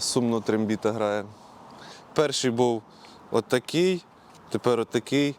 Сумно трембіта грає. Перший був отакий, тепер отакий.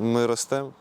Ми ростемо.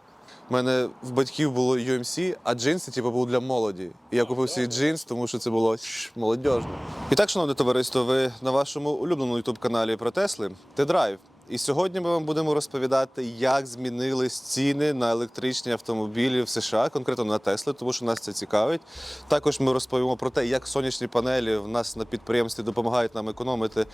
У мене в батьків було UMC, а джинси типу, були для молоді. І я купив свій джинс, тому що це було молодіжно. І так, шановне товариство, ви на вашому улюбленому ютуб-каналі про Тесли Т-Драйв. І сьогодні ми вам будемо розповідати, як змінились ціни на електричні автомобілі в США, конкретно на Тесли, тому що нас це цікавить. Також ми розповімо про те, як сонячні панелі в нас на підприємстві допомагають нам економити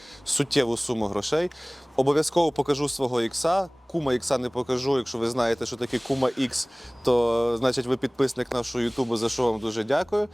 суттєву суму грошей. Обов'язково покажу свого ікса. Кума ікса не покажу. Якщо ви знаєте, що таке Кума Ікс, то значить ви підписник нашого Ютубу, за що вам дуже дякую.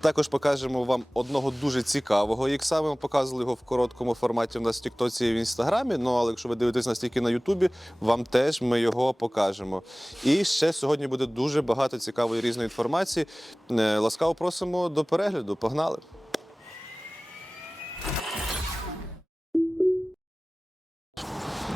Також покажемо вам одного дуже цікавого ікса. Ми показували його в короткому форматі в нас в Тіктоці і в Інстаграмі. Ну але якщо ви дивитесь нас тільки на Ютубі, вам теж ми його покажемо. І ще сьогодні буде дуже багато цікавої різної інформації. Е, Ласкаво просимо до перегляду. Погнали!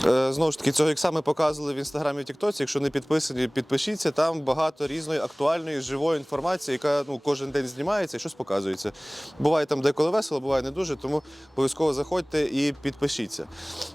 Знову ж таки, цього ікса ми показували в інстаграмі і Тіктоці. Якщо не підписані, підпишіться. Там багато різної актуальної живої інформації, яка ну, кожен день знімається і щось показується. Буває там деколи весело, буває не дуже, тому обов'язково заходьте і підпишіться.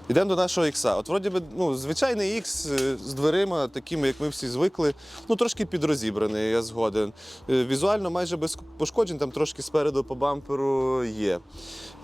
Йдемо до нашого ікса. От вроді би, ну, звичайний ікс е, з дверима, такими, як ми всі звикли, ну трошки підрозібраний, я згоден. Е, Візуально майже без пошкоджень, там трошки спереду по бамперу є.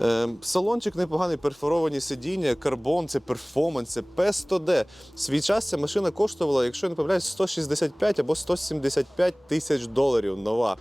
Е, Салончик непоганий, перфоровані сидіння, карбон, це перформанс, це P100D. Свій час ця машина коштувала, якщо я не помиляюсь, 165 або 175 тисяч доларів нова.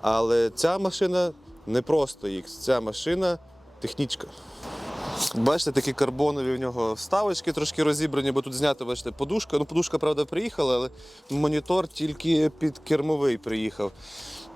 Але ця машина не просто X, ця машина технічка. Бачите, такі карбонові в нього вставочки трошки розібрані, бо тут знята, бачите, подушка. Ну, подушка, правда, приїхала, але монітор тільки під кермовий приїхав.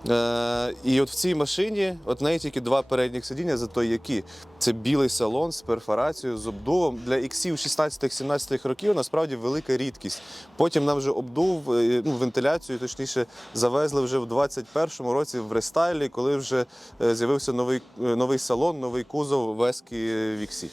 Е, і от в цій машині от в неї тільки два передніх сидіння, зато які. Це білий салон з перфорацією, з обдувом. Для іксів 16-17 років насправді велика рідкість. Потім нам вже обдув е, ну, вентиляцію, точніше, завезли вже в 21-му році в рестайлі, коли вже е, з'явився новий, е, новий салон, новий кузов Вески Віксі.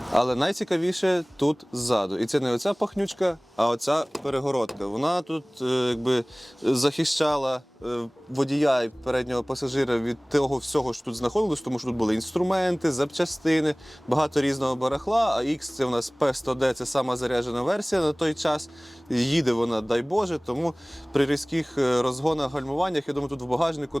Але найцікавіше тут ззаду. І це не оця пахнючка, а оця перегородка. Вона тут е, якби захищала е, водія і переднього пасажира від того всього, що тут знаходилось, тому що тут були інструменти, запчастини, багато різного барахла. А X це у нас P100D, це сама заряджена версія на той час. Їде вона, дай Боже, тому при різких е, розгонах, гальмуваннях, я думаю, тут в багажнику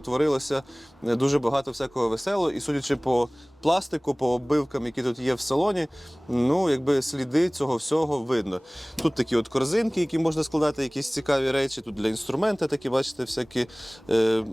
творилося дуже багато всякого веселого. І судячи по пластику, по оббивкам, які тут є в салоні, ну якби сліди цього всього видно. Тут такі от корзинки, які можна складати, якісь цікаві речі. Тут для інструмента такі, бачите, всякі е,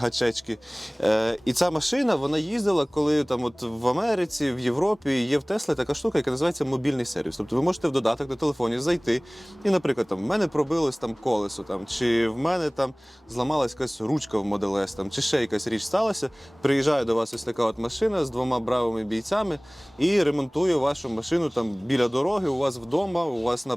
гачечки. Е, і ця машина вона їздила, коли там от в Америці, в Європі є в Теслі така штука, яка називається мобільний сервіс. Тобто ви можете в додаток на телефоні зайти. І, наприклад, там в мене пробилось там колесо, там, чи в мене там зламалась якась ручка в Model S, там, чи ще якась річ сталася. Приїжджає до вас ось така от машина з двома бравими бійцями і ремонтує вашу машину там біля дороги, у вас вдома, у вас на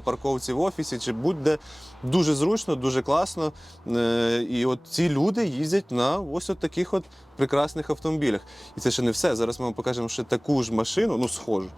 парковці в офісі, чи будь-де. Дуже зручно, дуже класно. Е, І от ці люди їздять на ось от таких от прекрасних автомобілях. І це ще не все. Зараз ми вам покажемо ще таку ж машину, ну схожу,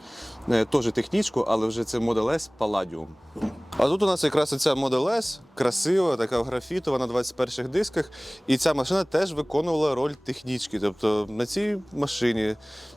е, теж технічку, але вже це Model S Palladium. А тут у нас якраз оця Model S, красива, така графітова на 21-х дисках. І ця машина теж виконувала роль технічки. Тобто на цій машині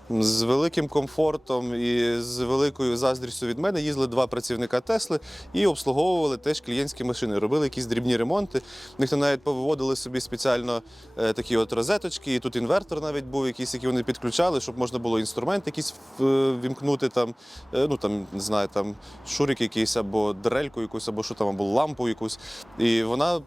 з великим комфортом і з великою заздрістю від мене їздили два працівника Тесли і обслуговували теж клієнтські машини. Робили якісь дрібні ремонти. Них навіть повиводили собі спеціально е, такі от розеточки, і тут інвертор навіть був, якийсь, який вони підключали, щоб можна було інструмент якийсь е, вімкнути, там, е, ну там, не знаю, там шурик якийсь або дрельку якусь, або що там, або лампу якусь. І вона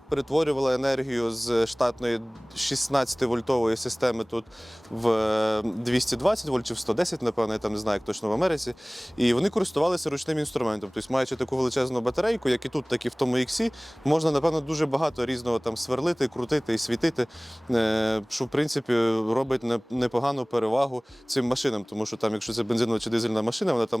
перетворювала енергію з штатної 16-вольтової системи тут в е, 220 вольт чи в 110, напевно, я там не знаю, як точно в Америці. І вони користувалися ручним інструментом. Тобто, маючи таку величезну батарейку, як і тут, так і в тому іксі, можна, напевно, дуже багато різного там сверлити, крутити і світити, е, що в принципі робить непогану перевагу цим машинам, тому що там, якщо це бензинова чи дизельна машина, вона там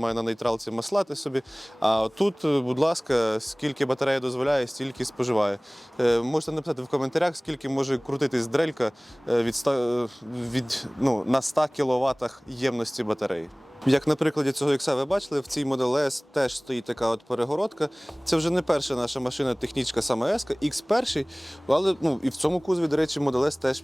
має на нейтралці маслати собі. А тут, е, будь ласка, скільки батарея дозволяє, стільки споживає. Е, Можете написати в коментарях, скільки може крутитись дрелька е, від 100, е, від, ну, на 100 кВт ємності батареї. Як на прикладі цього ікса ви бачили, в цій Model S теж стоїть така от перегородка. Це вже не перша наша машина технічка саме S, X перший, але ну, і в цьому кузові, до речі, Model S теж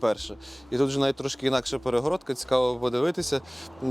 перша. І тут вже навіть трошки інакша перегородка, цікаво подивитися.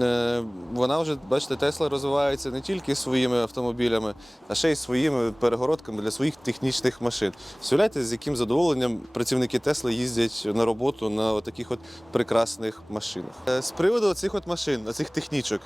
Е, Вона вже, бачите, Tesla розвивається не тільки своїми автомобілями, а ще й своїми перегородками для своїх технічних машин. Уявляєте, з яким задоволенням працівники Tesla їздять на роботу на таких от прекрасних машинах. Е, З приводу цих от машин, цих технічок,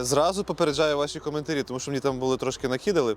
зразу попереджаю ваші коментарі, тому що мені там були трошки накидали.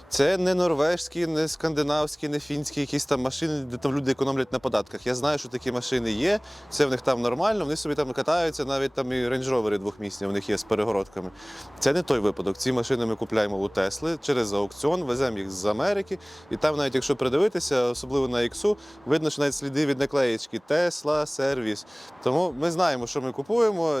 Це не норвежські, не скандинавські, не фінські якісь там машини, де там люди економлять на податках. Я знаю, що такі машини є, це в них там нормально, вони собі там катаються, навіть там і Rover двохмісні в них є з перегородками. Це не той випадок. Ці машини ми купляємо у Тесли через аукціон, веземо їх з Америки, і там, навіть якщо придивитися, особливо на іксу, видно, що навіть сліди від наклеєчки Тесла сервіс. Тому ми знаємо, що ми купуємо.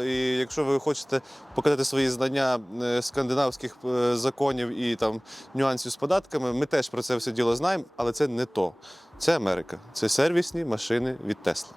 І якщо ви хочете показати свої знання е, скандинавських е, законів і там нюансів з податками, ми теж про це все діло знаємо, але це не то. Це Америка. Це сервісні машини від Тесла.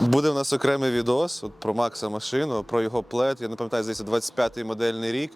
Буде в нас окремий відос от, про Макса машину, про його плед. Я не пам'ятаю, здається, 25-й модельний рік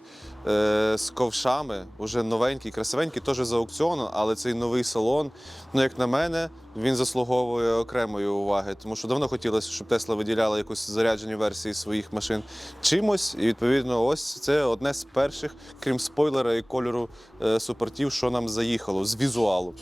е, з ковшами, уже новенький, красивенький, теж з аукціону, але цей новий салон, ну як на мене, він заслуговує окремої уваги, тому що давно хотілося, щоб Тесла виділяла якусь заряджені версії своїх машин чимось. І відповідно, ось це одне з перших, крім спойлера і кольору е, супортів, що нам заїхало з візуалу.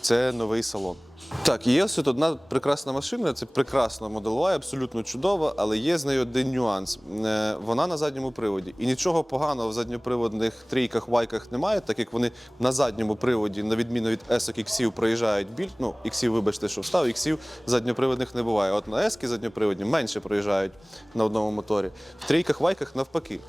Це новий салон. Так, є ось тут одна прекрасна машина, це прекрасна Model Y, абсолютно чудова, але є з нею один нюанс. Е, Вона на задньому приводі. І нічого поганого в задньоприводних трійках, вайках немає, так як вони на задньому приводі, на відміну від S іксів, проїжджають біль. Ну, іксів, вибачте, що встав, іксів задньоприводних не буває. От на S задньоприводні менше проїжджають на одному моторі. В трійках, вайках навпаки.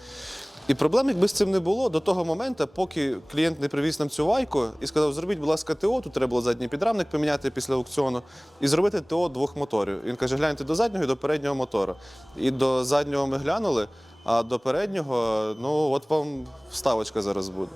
І проблем якби з цим не було до того моменту, поки клієнт не привіз нам цю вайку і сказав, зробіть, будь ласка, ТО, тут треба було задній підрамник поміняти після аукціону, і зробити ТО двох моторів. Він каже, гляньте до заднього і до переднього мотора. І до заднього ми глянули, а до переднього, ну от вам вставочка зараз буде.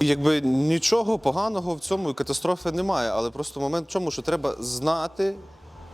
І Якби нічого поганого в цьому і катастрофи немає, але просто момент в чому, що треба знати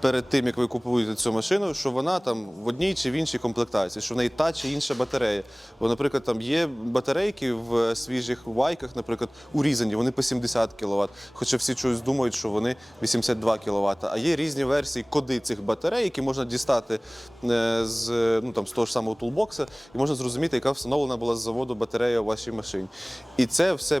перед тим, як ви купуєте цю машину, що вона там в одній чи в іншій комплектації, що в неї та чи інша батарея. Бо, наприклад, там є батарейки в свіжих вайках, наприклад, урізані, вони по 70 кВт, хоча всі чогось думають, що вони 82 кВт. А є різні версії коди цих батарей, які можна дістати е, з, ну, там, з того ж самого тулбокса, і можна зрозуміти, яка встановлена була з заводу батарея у вашій машині. І це все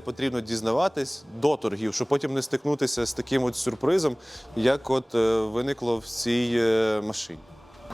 потрібно дізнаватись до торгів, щоб потім не стикнутися з таким от сюрпризом, як от е, виникло в цій е, машині.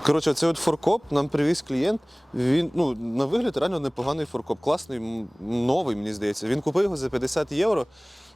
Коротше, цей от форкоп нам привіз клієнт. Він ну на вигляд реально непоганий форкоп, класний, новий, мені здається. Він купив його за 50 євро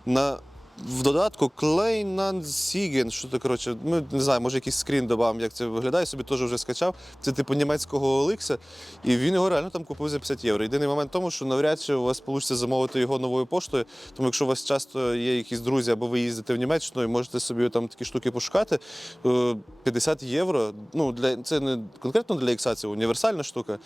на. В додатку Клейнан Сіген, що це коротше, ми не знаю, може якийсь скрін добавимо, як це виглядає. Собі теж вже скачав. Це типу німецького Олекса, і він його реально там купив за 50 євро. Єдиний момент в тому, що навряд чи у вас вийде замовити його новою поштою. Тому якщо у вас часто є якісь друзі або ви їздите в Німеччину і можете собі там такі штуки пошукати, е, 50 євро. Ну для це не конкретно для ікса, це універсальна штука.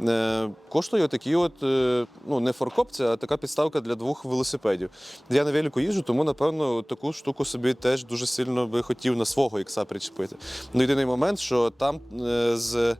Е, Коштує такі, от е, ну не форкоп, це а така підставка для двох велосипедів. Я на велику їжджу, тому напевно таку штуку собі теж дуже сильно би хотів на свого ікса причепити. Ну єдиний момент, що там е, з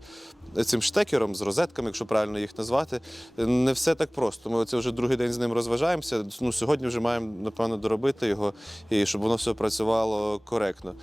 цим штекером, з розетками, якщо правильно їх назвати, не все так просто. Ми це вже другий день з ним розважаємося. Ну сьогодні вже маємо напевно доробити його і щоб воно все працювало коректно.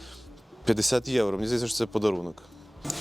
50 євро. Мені здається, що це подарунок.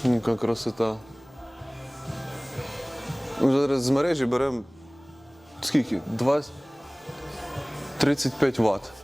Яка красота. Ми зараз з мережі беремо скільки? 20? 35 Вт.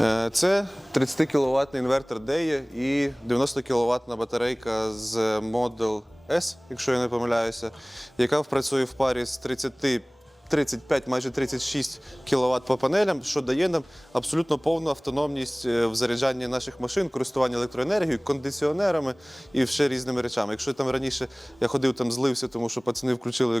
Е, Це 30 кВт інвертор DEA і 90 кВт батарейка з Model S, якщо я не помиляюся, яка працює в парі з 30 35, майже 36 кВт по панелям, що дає нам абсолютно повну автономність е, в заряджанні наших машин, користування електроенергією, кондиціонерами і ще різними речами. Якщо там раніше я ходив там злився, тому що пацани включили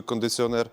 кондиціонер,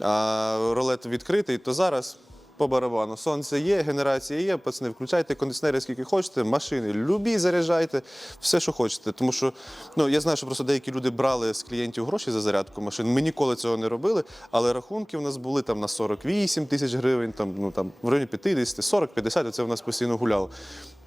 а ролет відкритий, то зараз по барабану. Сонце є, генерація є, пацани, включайте кондиціонери скільки хочете, машини, любі заряджайте, все, що хочете. Тому що ну, я знаю, що просто деякі люди брали з клієнтів гроші за зарядку машин. Ми ніколи цього не робили, але рахунки в нас були там на 48 тисяч гривень, там, ну, там, в районі 50, 40, 50, це в нас постійно гуляло.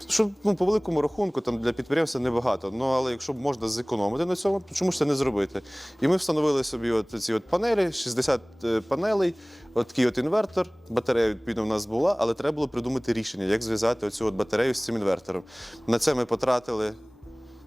Що ну, по великому рахунку там, для підприємства небагато. Ну, але якщо б можна зекономити на цьому, то чому ж це не зробити? І ми встановили собі от ці от панелі, 60 е, панелей, от такий от інвертор. Батарея відповідно в нас була, але треба було придумати рішення, як зв'язати оцю от батарею з цим інвертором. На це ми потратили.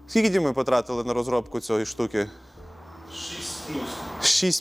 Скільки днів ми потратили на розробку цієї штуки? Шість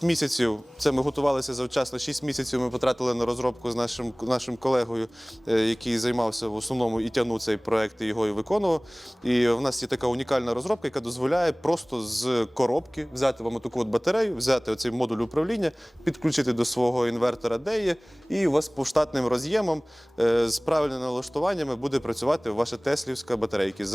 місяців. Це ми готувалися завчасно. Шість місяців ми потратили на розробку з нашим, нашим колегою, е, який займався в основному і тягнув цей проект, і його і виконував. І в нас є така унікальна розробка, яка дозволяє просто з коробки взяти вам таку от батарею, взяти оцей модуль управління, підключити до свого інвертора DEI, і у вас по штатним роз'ємом е, з правильними налаштуваннями буде працювати ваша теслівська батарейка з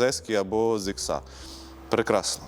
Ески або з Ікса. Прекрасно.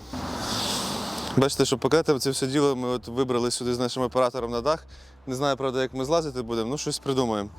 Бачите, що поки це все діло, ми от вибрали сюди з нашим оператором на дах. Не знаю, правда, як ми злазити будемо, ну щось придумаємо.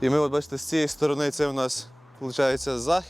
І ми, от бачите, з цієї сторони це у нас виходить зах...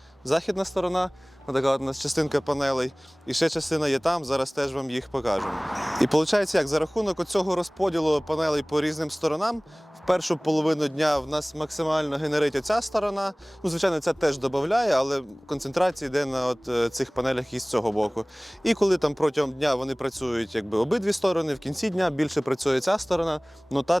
західна сторона, така от у нас частинка панелей. І ще частина є там, зараз теж вам їх покажемо. І виходить, як за рахунок цього розподілу панелей по різним сторонам, першу половину дня в нас максимально генерить оця сторона. Ну, звичайно, це теж додає, але концентрація йде на от е, цих панелях із цього боку. І коли там протягом дня вони працюють якби обидві сторони, в кінці дня більше працює ця сторона, ну та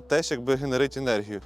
теж якби генерить енергію.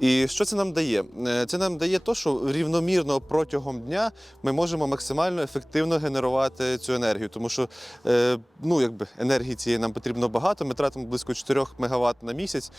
І що це нам дає? Е, Це нам дає те, що рівномірно протягом дня ми можемо максимально ефективно генерувати цю енергію, тому що е, ну, якби, енергії цієї нам потрібно багато. Ми тратимо близько 4 МВт на місяць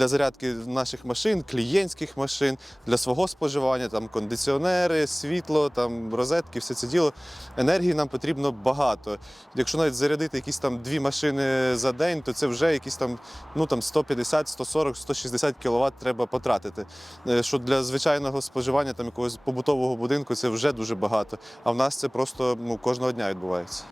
для зарядки наших машин, клієнтських машин, для свого споживання, там кондиціонери, світло, там розетки, все це діло. Енергії нам потрібно багато. Якщо навіть зарядити якісь там дві машини за день, то це вже якісь там, ну, там 150, 140, 160 кВт треба потратити. Е, Що для звичайного споживання там якогось побутового будинку це вже дуже багато. А в нас це просто ну, кожного дня відбувається.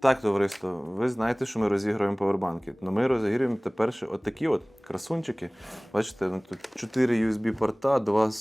Так, товариство, ви знаєте, що ми розігруємо павербанки. Ну ми розігруємо тепер ще отакі от красунчики. Бачите, ну, тут 4 USB-порта, два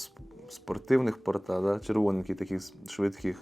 спортивних порта, да? червоненькі, таких швидких.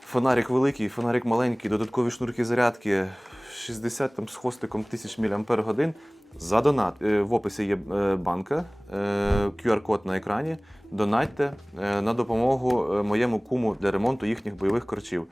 Фонарик великий, фонарик маленький, додаткові шнурки зарядки, 60 там, з хвостиком тисяч мАч за донат. Е, В описі є е, банка, е, QR-код на екрані. Донатьте на допомогу моєму куму для ремонту їхніх бойових корчів.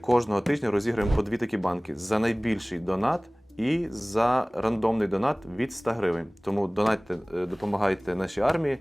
Кожного тижня розіграємо по дві такі банки за найбільший донат і за рандомний донат від 100 гривень. Тому донатьте, допомагайте нашій армії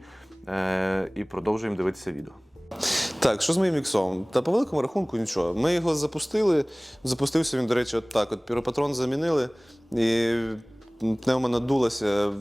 і продовжуємо дивитися відео. Так, що з моїм іксом? Та по великому рахунку нічого. Ми його запустили. Запустився він, до речі, от так. От піропатрон замінили, і пневма надулася.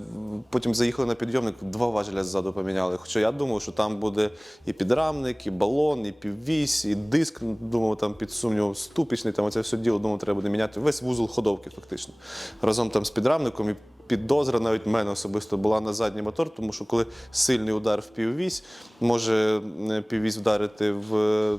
Потім заїхали на підйомник, два важеля ззаду поміняли. Хоча я думав, що там буде і підрамник, і балон, і піввісь, і диск. Думав, там під сумнівом ступічний, там оце все діло, думав, треба буде міняти. Весь вузол ходовки, фактично. Разом там з підрамником і підозра навіть в мене особисто була на задній мотор, тому що коли сильний удар в піввісь, може е, піввісь вдарити в,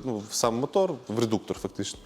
ну, в сам мотор, в редуктор фактично,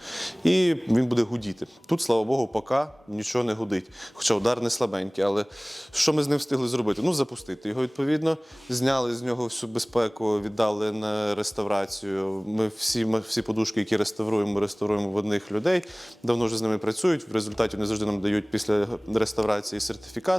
і він буде гудіти. Тут, слава Богу, поки нічого не гудить. Хоча удар не слабенький. Але що ми з ним встигли зробити? Ну, запустити його відповідно, зняли з нього всю безпеку, віддали на реставрацію. Ми всі, ми всі подушки, які реставруємо, реставруємо в одних людей. Давно вже з ними працюють. В результаті вони завжди нам дають після реставрації сертифікат.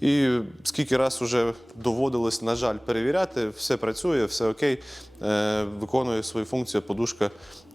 І скільки раз вже доводилось, на жаль, перевіряти, все працює, все окей, е, виконує свою функцію подушка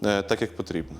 е, так, як потрібно.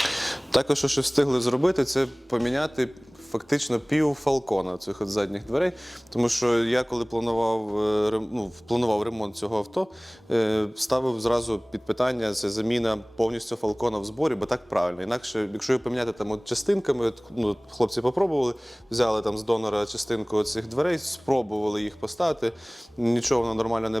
Також, що встигли зробити, це поміняти фактично пів фалкона цих от задніх дверей. Тому що я, коли планував, е, ну, планував ремонт цього авто, е, ставив зразу під питання це заміна повністю фалкона в зборі, бо так правильно. Інакше, якщо його поміняти там от частинками, от, ну, хлопці попробували, взяли там з донора частинку цих дверей, спробували їх поставити. Нічого воно нормально не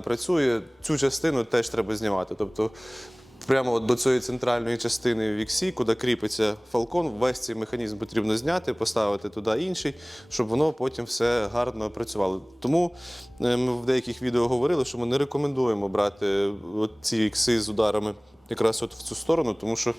працює. Цю частину теж треба знімати. Тобто прямо от до цієї центральної частини віксі, куди кріпиться фалкон, весь цей механізм потрібно зняти, поставити туди інший, щоб воно потім все гарно працювало. Тому е, ми в деяких відео говорили, що ми не рекомендуємо брати от ці ікси з ударами якраз от в цю сторону, тому що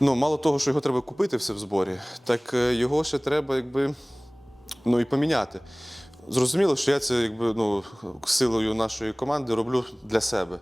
ну, мало того, що його треба купити все в зборі, так е, його ще треба якби ну і поміняти. Зрозуміло, що я це якби ну силою нашої команди роблю для себе.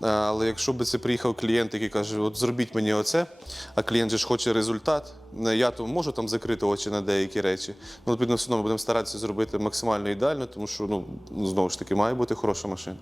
Але якщо би це приїхав клієнт, який каже, от зробіть мені оце, а клієнт же ж хоче результат, я то можу там закрити очі на деякі речі. Ну, відповідно, все одно ми будемо старатися зробити максимально ідеально, тому що ну знову ж таки має бути хороша машина.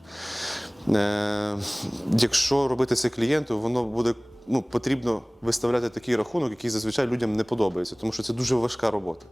Е, якщо робити це клієнту, воно буде ну, потрібно виставляти такий рахунок, який зазвичай людям не подобається, тому що це дуже важка робота.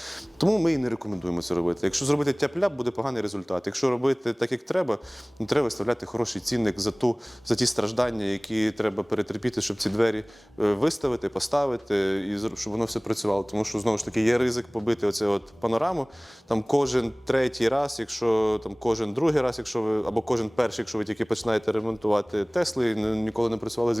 Тому ми і не рекомендуємо це робити. Якщо зробити тяп-ляп, буде поганий результат. Якщо робити так, як треба, ну, треба виставляти хороший цінник за, ту, за ті страждання, які треба перетерпіти, щоб ці двері е, виставити, поставити і щоб воно все працювало. Тому що знову ж таки є ризик побити оце от панораму. Там кожен третій раз, якщо там кожен другий раз, якщо ви або кожен перший, якщо ви тільки починаєте ремонтувати Тесли і ніколи не працювали з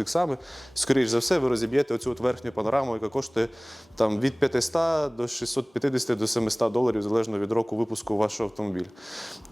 іксами, скоріш за все, ви розіб'єте оцю от верхню панораму, яка коштує там від 500 до 650 до 700 доларів, залежно від року випуску вашого автомобіля.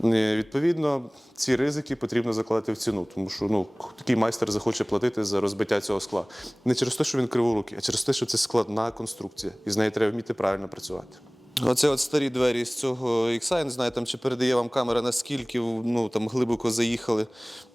Е, Відповідно, ці ризики потрібно закладати в ціну, тому що ну такий майстер захоче платити за розбиття цього скла. Не через те, що він криворукий, а через те, що це складна конструкція, і з нею треба вміти правильно працювати. Оце от старі двері з цього ікса, я не знаю, там, чи передає вам камера, наскільки ну, там, глибоко заїхали,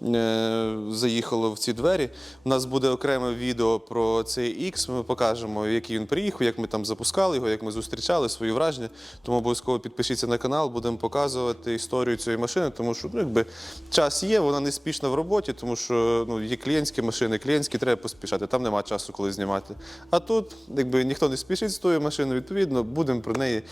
е, заїхало в ці двері. У нас буде окреме відео про цей X, ми покажемо, який він приїхав, як ми там запускали його, як ми зустрічали свої враження. Тому обов'язково підпишіться на канал, будемо показувати історію цієї машини, тому що ну, якби, час є, вона не спішна в роботі, тому що ну, є клієнтські машини, клієнтські треба поспішати, там немає часу, коли знімати. А тут якби, ніхто не спішить з тою машиною, відповідно, будемо про неї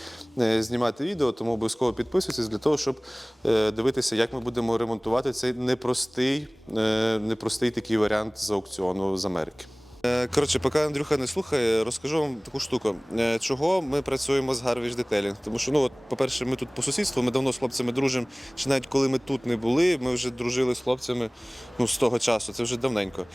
знімати відео, тому обов'язково підписуйтесь для того, щоб е, дивитися, як ми будемо ремонтувати цей непростий, е, непростий такий варіант з аукціону з Америки. Е, Коротше, поки Андрюха не слухає, розкажу вам таку штуку. Е, Чого ми працюємо з Гарвіш Детелінг? Тому що, ну, от, по-перше, ми тут по сусідству, ми давно з хлопцями дружимо. Ще навіть коли ми тут не були, ми вже дружили з хлопцями ну, з того часу, це вже давненько.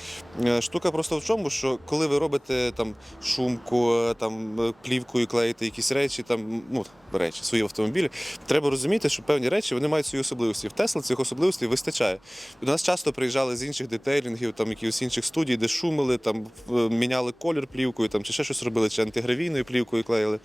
Е, Штука просто в чому, що коли ви робите там шумку, там плівкою клеїте якісь речі, там, ну, речі, свої автомобілі, треба розуміти, що певні речі вони мають свої особливості. В Тесла цих особливостей вистачає. До нас часто приїжджали з інших детейлінгів, там якихось інших студій, де шумили, там е, міняли колір плівкою, там чи ще щось робили, чи антигравійною плівкою клеїли.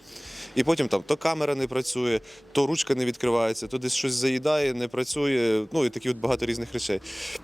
І потім там то камера не працює, то ручка не відкривається, то десь щось заїдає, не працює. Ну і такі от багато різних речей.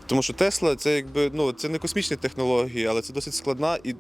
Тому що Тесла це якби ну це не космічні технології, але це досить складна і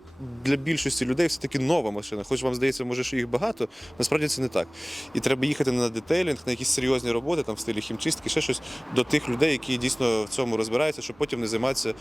для більшості людей все таки нова машина. Хоч вам здається, може, що їх багато, насправді це не так. І треба їхати на детейлінг, на якісь серйозні роботи, там в стилі хімчистки, ще щось до тих людей, які дійсно в цьому розбираються, щоб потім не займатися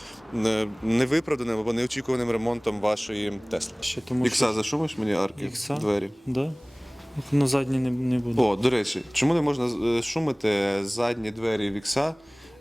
е, невиправданим або неочікуваним ремонтом вашої Тесли. Ще тому Ікса, зашумиш мені арки Ікса? двері? Да? На задній не, не буде. О, до речі, чому не можна е, шумити задні двері вікса?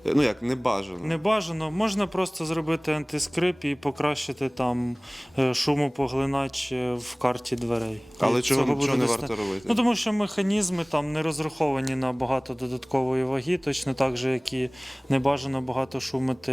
Е, Ну як, не бажано. Не бажано, можна просто зробити антискрип і покращити там е, шумопоглинач е, в карті дверей. Але І чого, цього чого не доста- варто робити? Ну тому що механізми там не розраховані на багато додаткової ваги, точно так же, як і не бажано багато шумити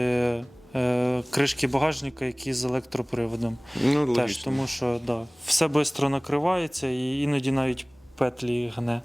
кришки багажника, які з електроприводом. ну, Теж логічно. тому що да, все швидко накривається і іноді навіть петлі гне.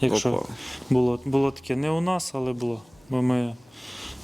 Якщо Опа. було, було таке не у нас, але було. Бо ми,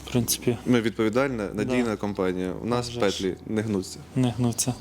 в принципі, Ми відповідальна, надійна компанія. У нас вже ж. петлі не гнуться. не гнуться.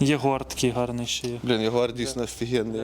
Єгор такий гарний ще є. Блін, Ягуар дійсно офігенний.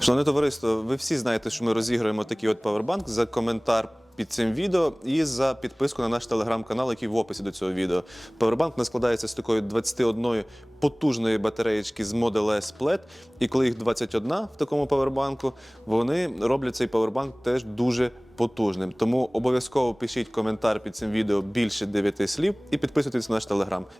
Шановне товариство, ви всі знаєте, що ми розіграємо такий от павербанк за коментар під цим відео і за підписку на наш телеграм-канал, який в описі до цього відео. У нас складається з такої 21 потужної батареєчки з Model S Plaid. І коли їх 21 в такому павербанку, вони роблять цей павербанк теж дуже потужним. Тому обов'язково пишіть коментар під цим відео більше 9 слів і підписуйтесь на наш телеграм.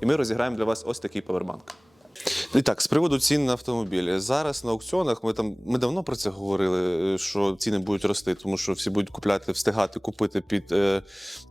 І ми розіграємо для вас ось такий павербанк. І так, з приводу цін на автомобілі. Зараз на аукціонах ми там ми давно про це говорили, е, що ціни будуть рости, тому що всі будуть купляти, встигати купити під е,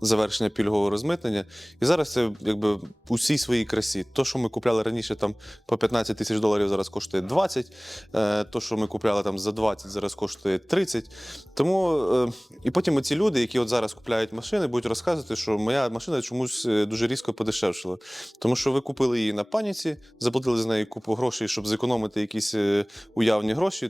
завершення пільгового розмитнення. І зараз це якби у всій своїй красі. То, що ми купляли раніше там по 15 тисяч доларів, зараз коштує 20. Е, то, що ми купляли там за 20, зараз коштує 30. Тому е, і потім ці люди, які от зараз купляють машини, будуть розказувати, що моя машина чомусь е, дуже різко подешевшила. Тому що ви купили її на паніці, заплатили за неї купу грошей, щоб зекономити якісь е, уявні гроші.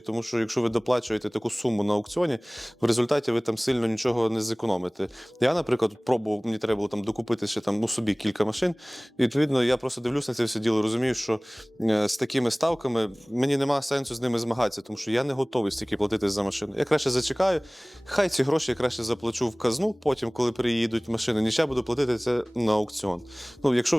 Тому що якщо ви доплачуєте таку суму на аукціоні, в результаті ви там сильно нічого не зекономите. Я, наприклад, пробував, мені треба було там докупити ще там ну, собі кілька машин. Відповідно, я просто дивлюсь на це все діло, розумію, що е, з такими ставками мені немає сенсу з ними змагатися, тому що я не готовий стільки платити за машину. Я краще зачекаю, хай ці гроші я краще заплачу в казну, потім, коли приїдуть машини, ніж буду платити це на аукціон. Ну, якщо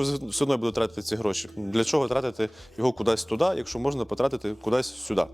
все одно буду тратити ці гроші, для чого тратити його кудись туди, якщо можна потратити кудись сюди?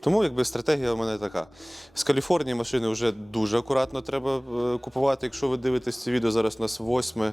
Тому якби стратегія у мене така. З Каліфорнії машини вже дуже акуратно треба е, купувати. Якщо ви дивитесь це відео, зараз у нас 8,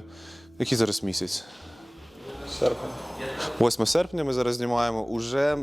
який зараз місяць? Серпень. 8 серпня ми зараз знімаємо. Уже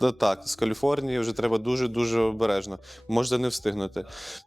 та так, з Каліфорнії вже треба дуже-дуже обережно. Можете не встигнути.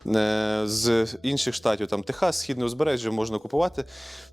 Е, З інших штатів, там Техас, Східне узбережжя можна купувати.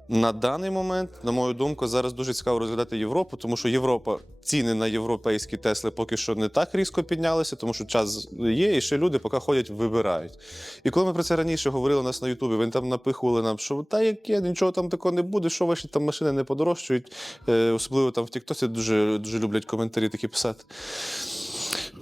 На даний момент, на мою думку, зараз дуже цікаво розглядати Європу, тому що Європа, ціни на європейські Тесли поки що не так різко піднялися, тому що час є, і ще люди поки ходять, вибирають. І коли ми про це раніше говорили у нас на Ютубі, вони там напихували нам, що та яке, нічого там такого не буде, що ваші там машини не подорожчують. Е, особливо там в Тіктосі дуже, дуже люблять коментарі такі писати.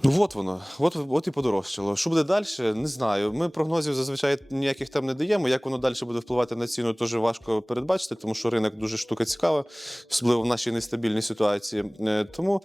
Ну, от воно, от, от і подорожчало. Що буде далі, не знаю. Ми прогнозів зазвичай ніяких там не даємо. Як воно далі буде впливати на ціну, дуже важко передбачити, тому що ринок дуже штука цікава, особливо в нашій нестабільній ситуації. Е, Тому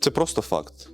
це просто факт.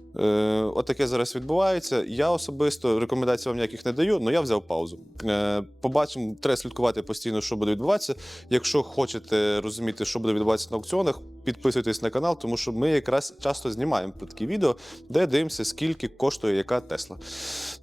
Отаке зараз відбувається. Я особисто рекомендацій вам ніяких не даю, але я взяв паузу. Е, Побачимо, треба слідкувати постійно, що буде відбуватися. Якщо хочете розуміти, що буде відбуватися на аукціонах, підписуйтесь на канал, тому що ми якраз часто знімаємо такі відео, де дивимося, скільки коштує яка Тесла.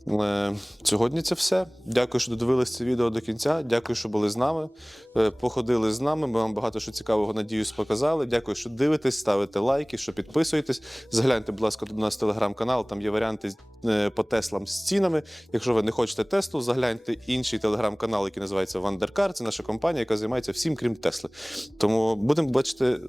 Е, Сьогодні це все. Дякую, що додивились це відео до кінця. Дякую, що були з нами. Е, Походили з нами. Ми вам багато що цікавого, надіюсь, показали. Дякую, що дивитесь, ставите лайки, що підписуєтесь. Загляньте, будь ласка, до нас телеграм-канал. Там є варіанти е, по Теслам з цінами. Якщо ви не хочете Теслу, загляньте інший телеграм-канал, який називається Вандеркар. Це наша компанія, яка займається всім, крім Тесли. Тому будемо бачити.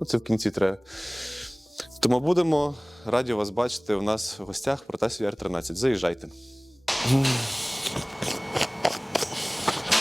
Ну, це в кінці треба. Тому будемо раді вас бачити у нас в гостях в Протасі R13. Заїжджайте.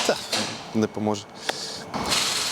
Та, не поможе.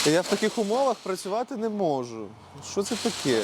Я в таких умовах працювати не можу. Що це таке?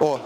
О!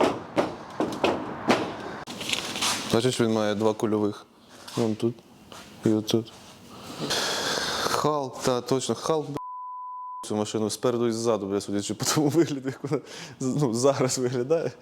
Бачиш, він має два кульових. Вон тут і отут. Халк, та точно, Халк цю машину спереду і ззаду, бля, судячи по тому вигляду, як вона ну, зараз виглядає.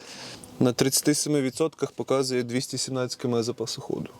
На 37% показує 217 км запасу ходу.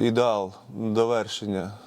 Ідеал, довершення,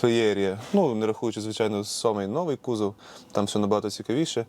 феєрія. Ну, не рахуючи, звичайно, самий новий кузов, там все набагато цікавіше.